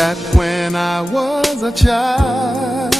I was a child.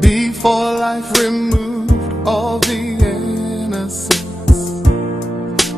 Before life removed all the innocence,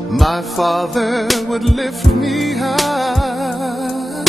my father would lift me high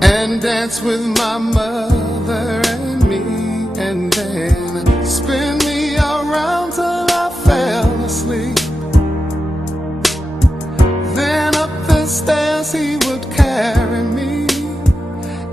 and dance with my mother and me, and then spin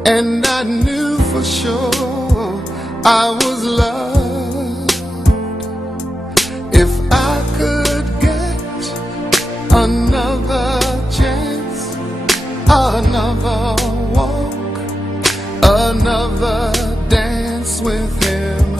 and I knew for sure I was loved. If I could get another chance, another walk, another dance with him,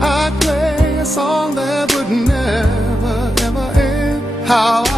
I'd play a song that would never, ever end. How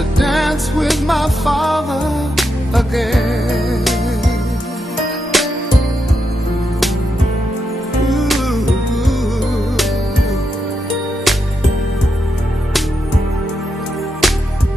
to dance with my father again.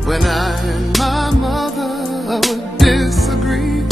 When I and my mother would disagree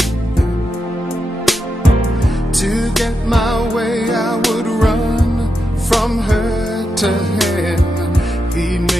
To get my way I would run from her to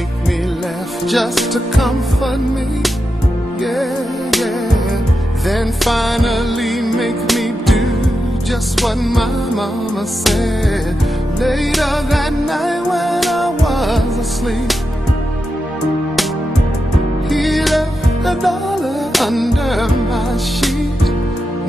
make me laugh just to comfort me. Yeah, yeah. Then finally make me do just what my mama said. Later that night when I was asleep he left a dollar under my sheet.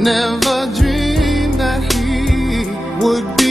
Never dreamed that he would be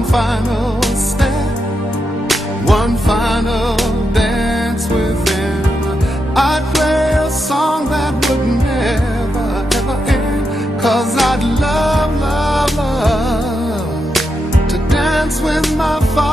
one final step, one final dance with him, I'd play a song that would never, ever end. Cause I'd love, love, love to dance with my father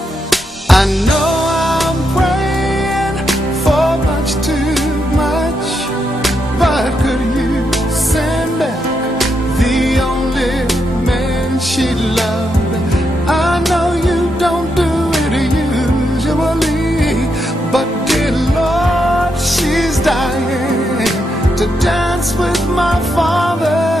to dance with my father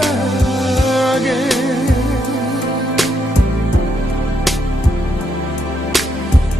again.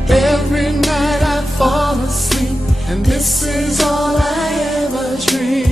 Every night I fall asleep, and this is all I ever dream.